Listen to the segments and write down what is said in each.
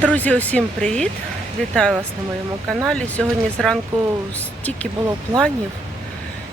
Друзі, усім привіт! Вітаю вас на моєму каналі. Сьогодні зранку стільки було планів,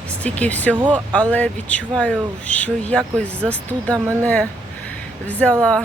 стільки всього, але відчуваю, що якось застуда мене взяла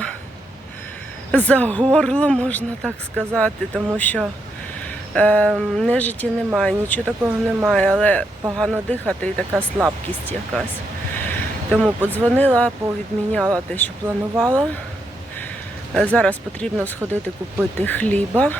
за горло, можна так сказати, тому що е, нежиті немає, нічого такого немає, але погано дихати і така слабкість якась. Тому подзвонила, повідміняла те, що планувала. Е, Зараз потрібно сходити купити хліба.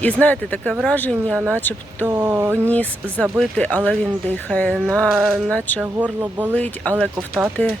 І знаєте, таке враження, начебто ніс забитий, але він дихає, на, наче горло болить, але ковтати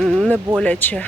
не боляче.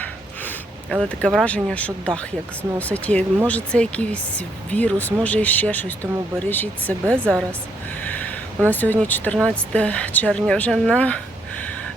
Але таке враження, що дах як зносить. І може це якийсь вірус, може ще щось, тому бережіть себе зараз. У нас сьогодні 14 червня вже на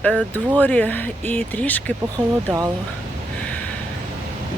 е, дворі і трішки похолодало.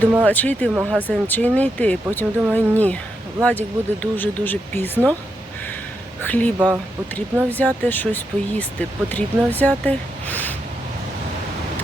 Думала, чи йти в магазин, чи не йти. Потім думаю, ні. Владік буде дуже-дуже пізно. Хліба потрібно взяти, щось поїсти потрібно взяти.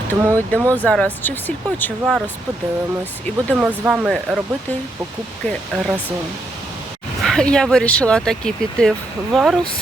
Тому йдемо зараз чи в сільпо, чи в Варус, подивимось. І будемо з вами робити покупки разом. Я вирішила таки піти в Варус,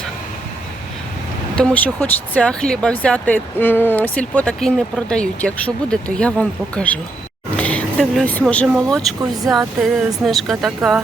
тому що хочеться хліба взяти. Сільпо такий не продають. Якщо буде, то я вам покажу. Дивлюсь, може молочку взяти. Знижка така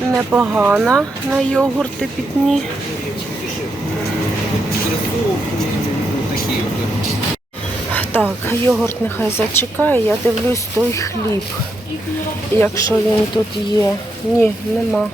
непогана на йогурти пітні. Так, йогурт нехай зачекає, я дивлюсь той хліб. Якщо він тут є. Ні, нема.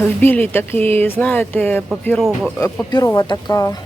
В білій такий, знаєте, папірова, папірова така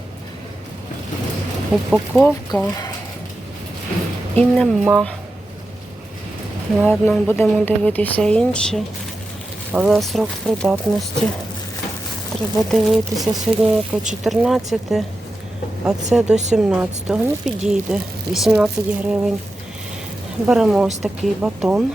упаковка. І нема. Ладно, будемо дивитися інші, але срок придатності. Треба дивитися сьогодні яке 14, а це до 17-го. Не підійде. 18 гривень. Беремо ось такий батон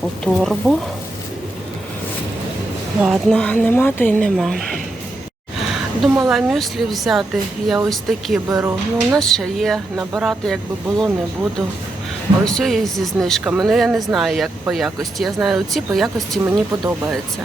у торбу. Ладно, нема то й нема. Думала мюслі взяти, я ось такі беру. Ну, у нас ще є, набирати якби було, не буду. Ось є зі знижками. Ну я не знаю, як по якості. Я знаю, ці по якості мені подобаються.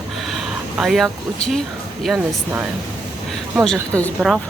А як у ті, я не знаю. Може хтось брав.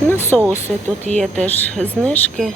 На соуси тут є теж знижки.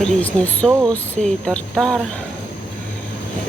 Різні соуси, і тартар,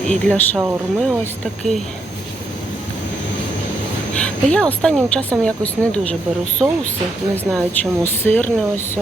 і для шаурми ось такий. Я останнім часом якось не дуже беру соуси, не знаю чому. Сирне ось.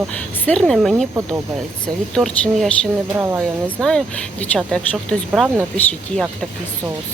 Сирне мені подобається. Від я ще не брала, я не знаю. Дівчата, якщо хтось брав, напишіть, як такий соус.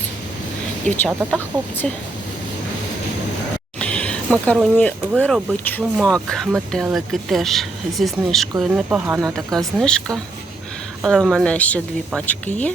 Дівчата та хлопці. Макаронні вироби, чумак, метелики теж зі знижкою. Непогана така знижка. Але в мене ще дві пачки є.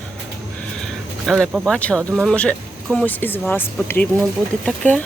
Але побачила, думаю, може комусь із вас потрібно буде таке.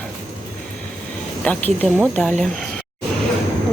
Так, йдемо далі.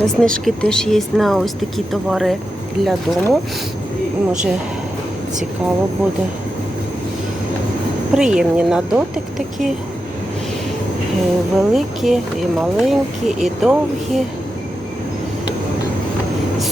Знижки теж є на ось такі товари для дому. Може, цікаво буде. Приємні на дотик такі. Е, Великі і маленькі, і довгі.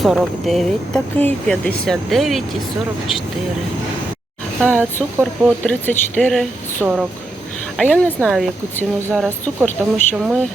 49 такий, 59 і 44. А цукор по 34,40. А я не знаю, яку ціну зараз цукор, тому що ми,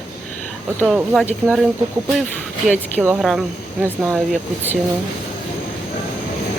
ото Владік на ринку купив 5 кілограм, не знаю в яку ціну.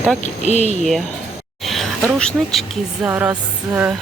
Так і є. Рушнички зараз е,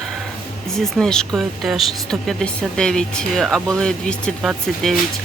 зі знижкою теж 159 а були 229,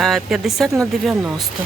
е, 50 на 90.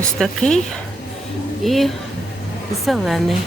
Ось такий і зелений.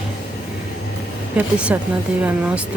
50 на 90.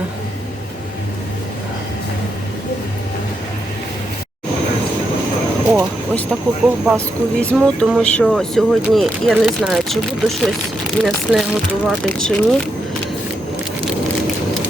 Ось таку ковбаску візьму, тому що сьогодні я не знаю, чи буду щось м'ясне готувати чи ні.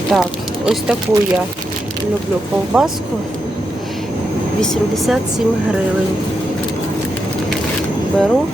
Так, ось таку я люблю ковбаску. 87 гривень. Беру.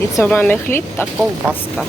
І це в мене хліб та ковбаска.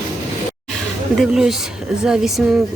Дивлюсь, за 8,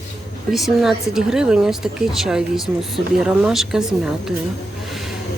18 гривень ось такий чай візьму собі. Ромашка з м'ятою.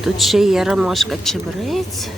Тут ще є ромашка чебрець.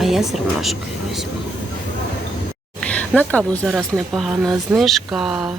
А я з ромашкою візьму. На каву зараз непогана знижка.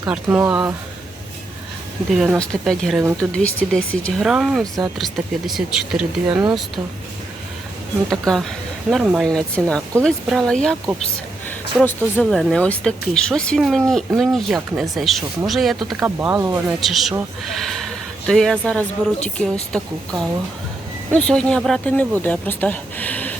Картмоа 95 гривень. Тут 210 грам за 354,90. Ну, така нормальна ціна. Колись брала Якобс, просто зелений, ось такий. Щось він мені ну, ніяк не зайшов. Може я тут така балована чи що. То я зараз беру тільки ось таку каву. Ну, сьогодні я брати не буду, я просто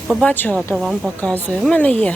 побачила, то вам показую. В мене є.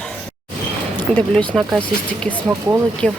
Дивлюсь на касі стільки смаколиків.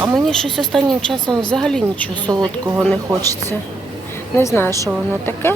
А мені щось останнім часом взагалі нічого солодкого не хочеться. Не знаю, що воно таке.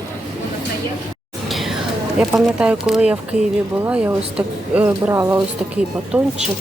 Я пам'ятаю, коли я в Києві була, я ось так е, брала ось такий батончик.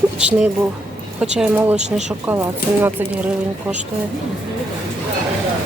Смачний був. Хоча і молочний шоколад, 17 гривень коштує.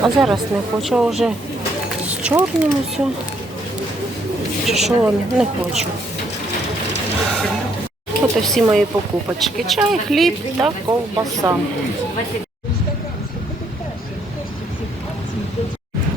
А зараз не хочу, а вже з чорним усе. Чи що? Не хочу. От всі мої покупочки. Чай, хліб та ковбаса.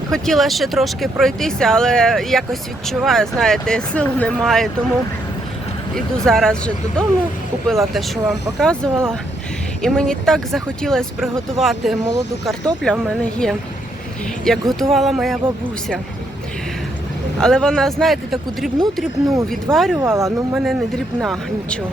Хотіла ще трошки пройтися, але якось відчуваю, знаєте, сил немає, тому йду зараз вже додому, купила те, що вам показувала. І мені так захотілося приготувати молоду картоплю, в мене є, як готувала моя бабуся. Але вона, знаєте, таку дрібну-дрібну відварювала, ну в мене не дрібна нічого.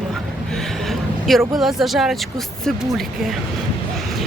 І робила зажарочку з цибульки.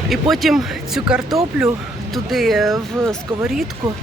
І потім цю картоплю туди в сковорідку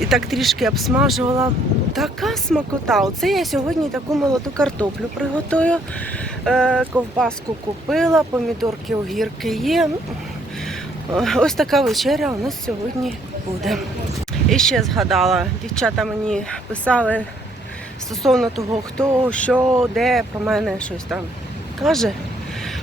і так трішки обсмажувала. Така смакота. Оце я сьогодні таку молоду картоплю приготую. Е, ковбаску купила, помідорки, огірки є. Ну, Ось така вечеря у нас сьогодні буде. І ще згадала, дівчата мені писали стосовно того, хто, що, де про мене щось там каже.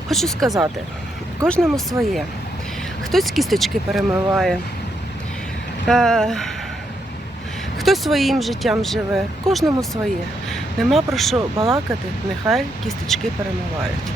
Хочу сказати, кожному своє. Хтось кісточки перемиває, хтось своїм життям живе, кожному своє. Нема про що балакати, нехай кісточки перемивають.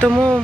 Тому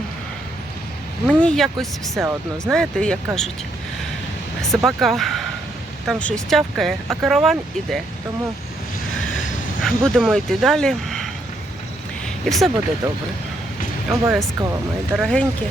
мені якось все одно, знаєте, як кажуть, собака там щось тявкає, а караван іде. Тому будемо йти далі. І все буде добре. Обов'язково, мої дорогенькі.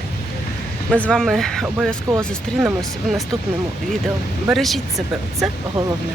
Ми з вами обов'язково зустрінемось в наступному відео. Бережіть себе, це головне.